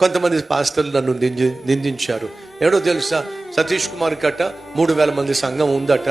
కొంతమంది పాస్టర్లు నన్ను నింది నిందించారు. ఎవడో తెలుసా? సతీష్ కుమార్ కట్ట మూడు వేల మంది సంఘం ఉందట.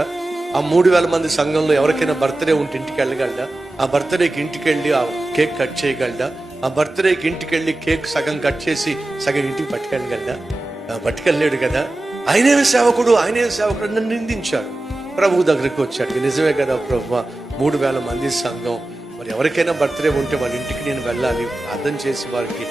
ఆ మూడు వేల మంది సంఘంలో ఎవరికైనా బర్త్డే ఉంటే ఇంటికి వెళ్ళగలడా? ఆ బర్త్డేకి ఇంటికి వెళ్ళి ఆ కేక్ కట్ చేయగలడా? ఆ బర్త్డేకి ఇంటికి వెళ్ళి కేక్ సగం కట్ చేసి సగం ఇంటికి పట్టుకెళ్ళగలడా? పట్టుకెళ్ళలేడు కదా. ఆయనేమి సేవకుడు? ఆయనేమి సేవకుడు? నన్ను నిందించాడు ప్రభు దగ్గరికి వచ్చాడు. నిజమే కదా ప్రభు మూడు వేల మంది సంఘం. మరి ఎవరికైనా బర్త్డే ఉంటే వాళ్ళ ఇంటికి నేను వెళ్ళాలి. ప్రార్థన చేసి వారికి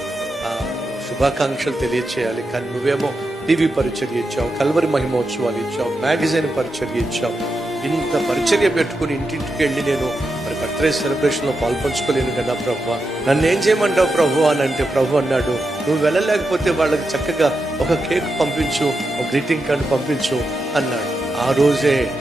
శుభాకాంక్షలు తెలియచేయాలి. కానీ నువ్వేమో టీవీ పరిచర్య ఇచ్చావు కల్వరి మహిమోత్సవాలు ఇచ్చావు మ్యాగజైన్ పరిచర్య ఇచ్చావు. ఇంత పరిచర్య పెట్టుకుని ఇంటింటికి వెళ్ళి నేను మరి బర్త్డే సెలబ్రేషన్లో పాల్పంచుకోలేను కదా ప్రభు. నన్ను ఏం చేయమంటావు ప్రభు అని అంటే ప్రభు అన్నాడు నువ్వు వెళ్ళలేకపోతే వాళ్ళకి చక్కగా ఒక కేక్ పంపించు ఒక గ్రీటింగ్ కార్డు పంపించు అన్నాడు. ఆ రోజే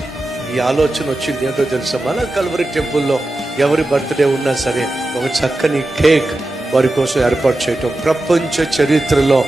ఈ ఆలోచన వచ్చింది ఏంటో తెలుసా? మన కల్వరి టెంపుల్లో ఎవరి బర్త్డే ఉన్నా సరే ఒక చక్కని కేక్ వారి కోసం ఏర్పాటు చేయటం. ప్రపంచ చరిత్రలో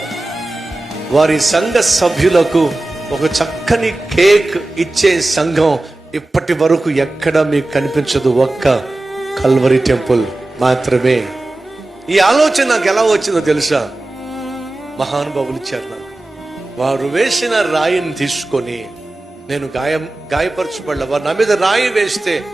వారి సంఘ సభ్యులకు ఒక చక్కని కేక్ ఇచ్చే సంఘం ఇప్పటి వరకు ఎక్కడ మీకు కనిపించదు. ఒక్క కల్వరి టెంపుల్ మాత్రమే. ఈ ఆలోచన నాకు ఎలా వచ్చిందో తెలుసా? మహానుభావులు ఇచ్చారు నాకు. వారు వేసిన రాయిని తీసుకొని నేను గాయం గాయపరచబడ్డ వారు నా మీద రాయి వేస్తే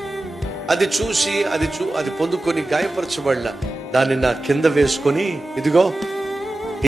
అది చూసి అది చూ అది పొందుకొని గాయపరచబడ్డ దాన్ని నా కింద వేసుకొని ఇదిగో